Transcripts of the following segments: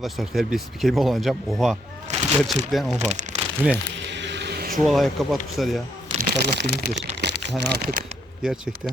Arkadaşlar terbiyesiz bir kelime kullanacağım. Oha. Gerçekten oha. Bu ne? Çuval ayakkabı atmışlar ya. İnşallah temizdir. Yani artık gerçekten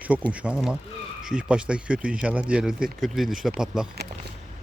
şokum şu an ama şu ilk baştaki kötü inşallah diğerleri de kötü değildir. Şurada patlak.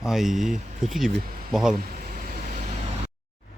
Ay kötü gibi. Bakalım.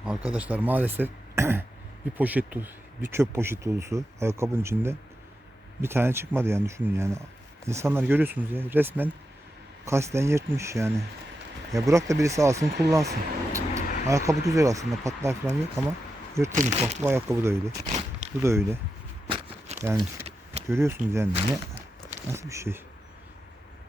Arkadaşlar maalesef bir poşet bir çöp poşet dolusu ayakkabının içinde bir tane çıkmadı yani düşünün yani. İnsanlar görüyorsunuz ya resmen kasten yırtmış yani. Ya bırak da birisi alsın kullansın. Ayakkabı güzel aslında patlar falan yok ama yırtılmış. Bak bu ayakkabı da öyle. Bu da öyle. Yani görüyorsunuz yani ne nasıl bir şey.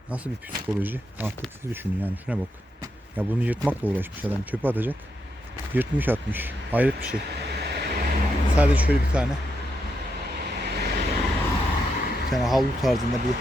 Nasıl bir psikoloji artık siz düşünün yani şuna bak. Ya bunu yırtmakla uğraşmış adam çöpe atacak. Yırtmış atmış. Hayret bir şey. Sadece şöyle bir tane. Bir tane havlu tarzında bir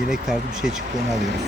yelek tarzı bir şey çıktı alıyoruz.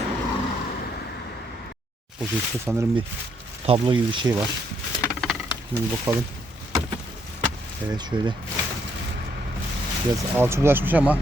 Poşette sanırım bir tablo gibi bir şey var. Şimdi bakalım. Evet şöyle. Biraz alçı bulaşmış ama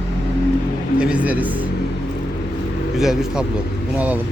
temizleriz. Güzel bir tablo. Bunu alalım.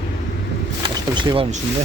Başka bir şey var mı içinde?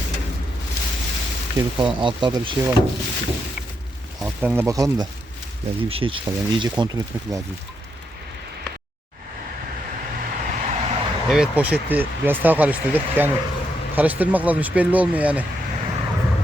Geri kalan altlarda bir şey var mı? Altlarına bakalım da. Yani bir şey çıkar. Yani iyice kontrol etmek lazım. Evet poşeti biraz daha karıştırdık. Yani karıştırmak lazım. Hiç belli olmuyor yani.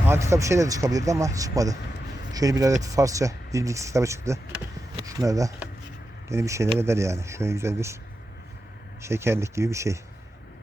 Antika bir şeyler de çıkabilirdi ama çıkmadı. Şöyle bir adet Farsça dil bilgisi kitabı çıktı. Şunlar da yeni bir şeyler eder yani. Şöyle güzel bir şekerlik gibi bir şey.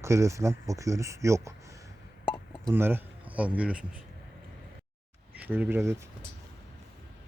Kırığı falan bakıyoruz. Yok. Bunları alalım görüyorsunuz. Şöyle bir adet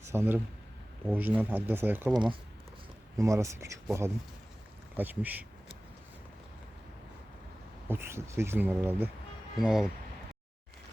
sanırım orijinal Adidas ayakkabı ama numarası küçük bakalım. Kaçmış? 38 numara herhalde. Bunu alalım.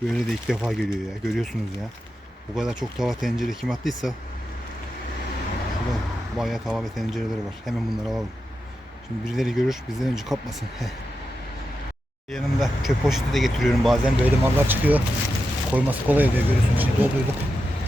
Böyle de ilk defa geliyor ya. Görüyorsunuz ya. Bu kadar çok tava tencere kim attıysa şurada bayağı tava ve tencereleri var. Hemen bunları alalım. Şimdi birileri görür bizden önce kapmasın. Yanımda çöp poşeti de getiriyorum bazen. Böyle mallar çıkıyor. Koyması kolay oluyor. Görüyorsunuz içine dolduyduk.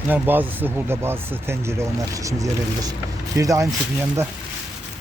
Bunlar bazısı hurda bazısı tencere onlar içimize yarayabilir. Bir de aynı çöpün yanında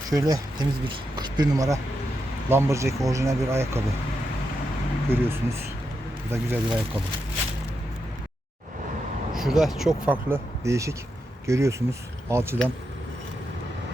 şöyle temiz bir 41 numara Lumberjack orijinal bir ayakkabı. Görüyorsunuz. Bu da güzel bir ayakkabı. Şurada çok farklı, değişik görüyorsunuz alçıdan.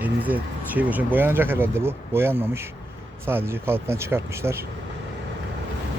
Elinize şey var. Boyanacak herhalde bu. Boyanmamış. Sadece kalıptan çıkartmışlar.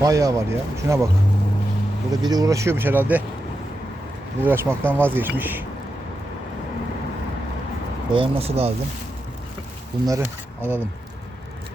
Bayağı var ya. Şuna bak. Burada biri uğraşıyormuş herhalde. Uğraşmaktan vazgeçmiş. Boyanması lazım. Bunları alalım.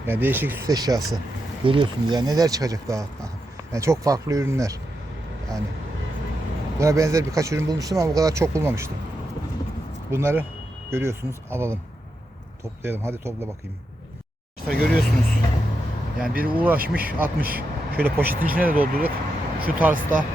Yani değişik süs eşyası. Görüyorsunuz ya neler çıkacak daha. Yani çok farklı ürünler. Yani buna benzer birkaç ürün bulmuştum ama bu kadar çok bulmamıştım. Bunları görüyorsunuz alalım. Toplayalım. Hadi topla bakayım. İşte görüyorsunuz. Yani biri uğraşmış atmış. Şöyle poşetin içine de doldurduk. Şu tarzda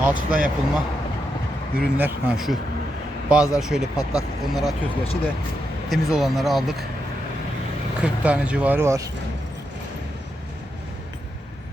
alçıdan yapılma ürünler. Ha şu bazıları şöyle patlak onları atıyoruz gerçi de temiz olanları aldık. 40 tane civarı var.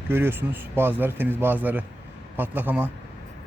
Görüyorsunuz bazıları temiz bazıları patlak ama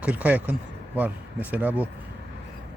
40'a yakın var. Mesela bu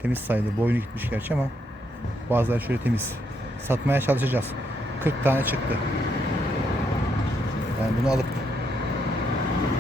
temiz sayılır. Boynu gitmiş gerçi ama bazıları şöyle temiz. Satmaya çalışacağız. 40 tane çıktı. Yani bunu alıp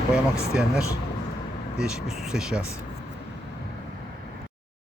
boyamak isteyenler değişik bir süs eşyası.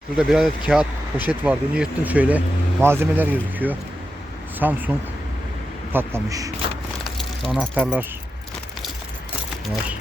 Şurada bir adet kağıt poşet vardı. Onu yırttım şöyle. Malzemeler gözüküyor. Samsung patlamış. Şu anahtarlar var.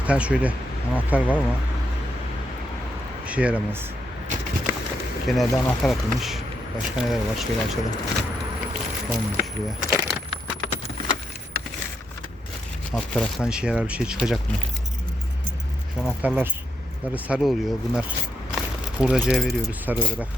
Bir tane şöyle anahtar var ama işe yaramaz. Genelde anahtar atılmış. Başka neler var? Şöyle açalım. Tamam şuraya. Alt taraftan işe yarar bir şey çıkacak mı? Şu anahtarlar sarı oluyor. Bunlar hurdacıya veriyoruz sarı olarak.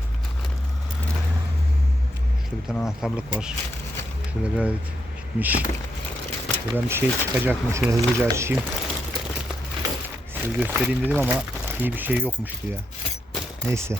Şurada bir tane anahtarlık var. Şurada bir adet gitmiş. Buradan bir şey çıkacak mı? Şöyle hızlıca açayım. Size göstereyim dedim ama iyi bir şey yokmuştu ya. Neyse.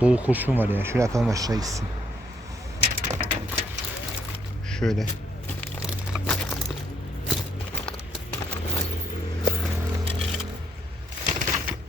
Dolu kurşun var ya. Şöyle atalım aşağı gitsin. Şöyle.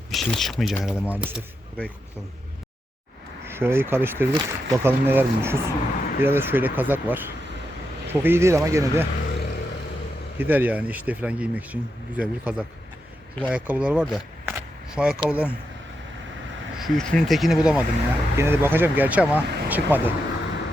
Bir şey çıkmayacak herhalde maalesef. Burayı kapatalım. Şurayı karıştırdık. Bakalım neler bulmuşuz. Bir adet şöyle kazak var. Çok iyi değil ama gene de Gider yani işte falan giymek için güzel bir kazak. Şurada ayakkabılar var da şu ayakkabıların şu üçünün tekini bulamadım ya. Gene de bakacağım gerçi ama çıkmadı.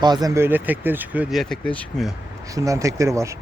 Bazen böyle tekleri çıkıyor, diğer tekleri çıkmıyor. Şunların tekleri var.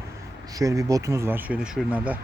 Şöyle bir botumuz var. Şöyle şunlarda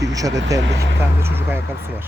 2-3 adet terlik, bir tane de çocuk ayakkabısı var.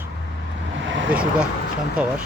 Bir de şurada çanta var.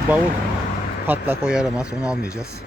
Şu bavul patlak o yaramaz. Onu almayacağız.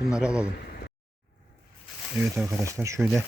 Bunları alalım. Evet arkadaşlar şöyle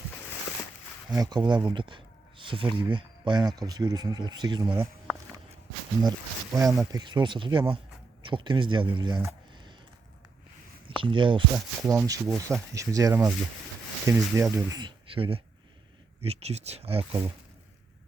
ayakkabılar bulduk. Sıfır gibi. Bayan ayakkabısı görüyorsunuz. 38 numara. Bunlar bayanlar pek zor satılıyor ama çok temiz diye alıyoruz yani. İkinci el olsa, kullanılmış gibi olsa işimize yaramazdı. Temiz diye alıyoruz. Şöyle 3 çift ayakkabı.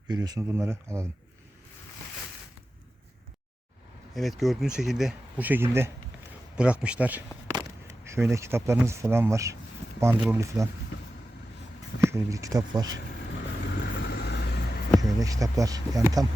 Görüyorsunuz bunları alalım. Evet gördüğünüz şekilde bu şekilde bırakmışlar. Şöyle kitaplarımız falan var. Bandrollü falan. Şöyle bir kitap var. Şöyle kitaplar. Yani tam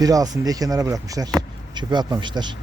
biri alsın diye kenara bırakmışlar. Çöpe atmamışlar.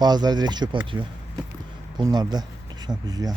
Bazıları direkt çöpe atıyor. Bunlar da tutsak ya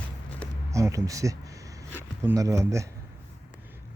anatomisi. Bunlar herhalde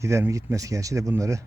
gider mi gitmez gerçi de bunları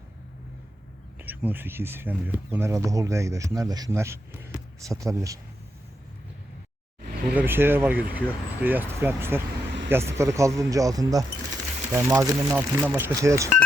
Türk musikisi falan diyor. Bunlar herhalde hurdaya gider. Şunlar da şunlar satılabilir. Burada bir şeyler var gözüküyor. Şuraya yastık falan atmışlar. Yastıkları kaldırınca altında yani malzemenin altından başka şeyler çıktı.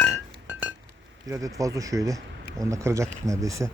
Bir adet vazo şöyle. Onu da kıracaktık neredeyse.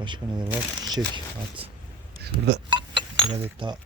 Başka neler var? Çiçek at. Şurada bir adet daha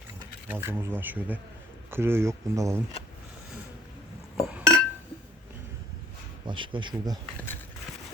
vazomuz var şöyle. Kırığı yok. Bunu da alalım. Başka şurada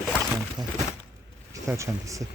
çanta. Gitar çantası.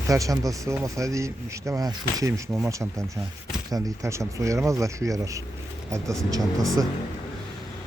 Gitar çantası olmasaydı iyiymiş mi? Ha, şu şeymiş normal çantaymış ha. Bir tane de gitar çantası o yaramaz da şu yarar. Adidas'ın çantası.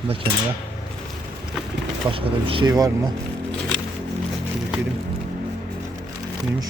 Bunu kenara. Başka da bir şey var mı? Film. Neymiş?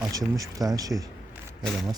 Açılmış bir tane şey. Yaramaz.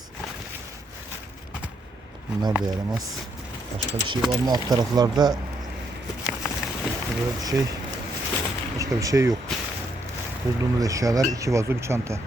Bunlar da yaramaz. Başka bir şey var mı alt taraflarda? Burada bir şey. Başka bir şey yok. Bulduğumuz eşyalar iki vazo bir çanta.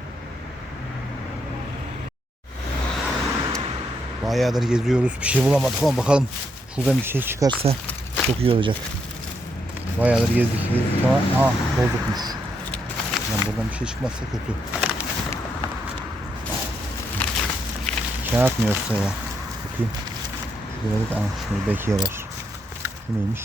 Bayağıdır geziyoruz. Bir şey bulamadık ama bakalım şuradan bir şey çıkarsa çok iyi olacak. Bayağıdır gezdik gezdik ama aha bozukmuş. Yani buradan bir şey çıkmazsa kötü. Kağıt mı yoksa ya? Bakayım. Şurada da ama şunu belki yarar. Bu neymiş?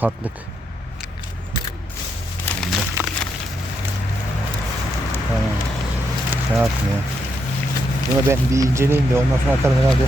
Kartlık. Tamam. Kağıt mı ya? Bunu ben bir inceleyeyim de ondan sonra atarım herhalde.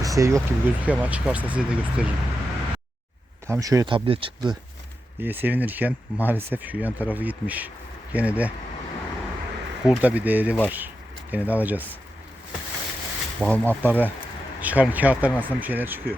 Bir şey yok gibi gözüküyor ama çıkarsa size de gösteririm. Tam şöyle tablet çıktı diye sevinirken maalesef şu yan tarafı gitmiş. Gene de burada bir değeri var. Gene de alacağız. Bakalım altlara çıkarım kağıtların arasından bir şeyler çıkıyor.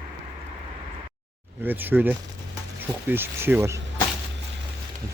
Evet şöyle çok değişik bir şey var.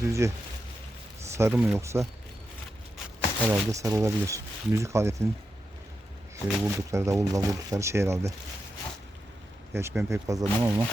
Sizce sarı mı yoksa herhalde sarı olabilir. Müzik aletinin şöyle vurdukları davulla vurdukları şey herhalde. Gerçi ben pek fazla anlamam ama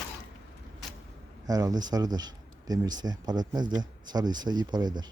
herhalde sarıdır. Demirse para etmez de sarıysa iyi para eder.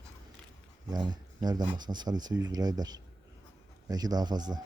Yani nereden baksan sarıysa 100 lira eder. Belki daha fazla.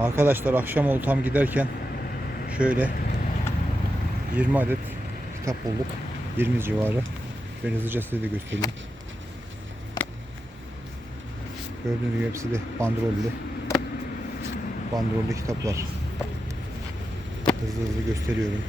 Arkadaşlar akşam oldu tam giderken şöyle 20 adet kitap bulduk. 20 civarı. Ben hızlıca size de göstereyim. Gördüğünüz gibi hepsi de bandrollü. Bandrollü kitaplar. Hızlı hızlı gösteriyorum.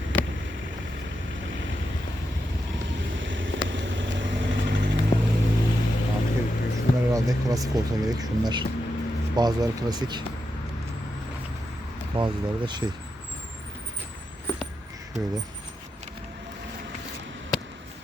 Şunlar herhalde klasik olsa gerek. Şunlar bazıları klasik. Bazıları da şey. Şöyle.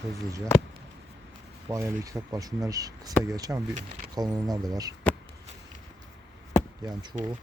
Hızlıca. Bayağı bir kitap var. Şunlar kısa gerçi ama bir kalın olanlar da var. Yani çoğu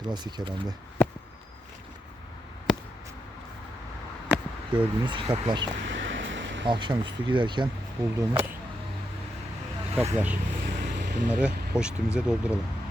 klasik herhalde. Gördüğünüz kitaplar. Akşamüstü giderken bulduğumuz kitaplar. Bunları poşetimize dolduralım.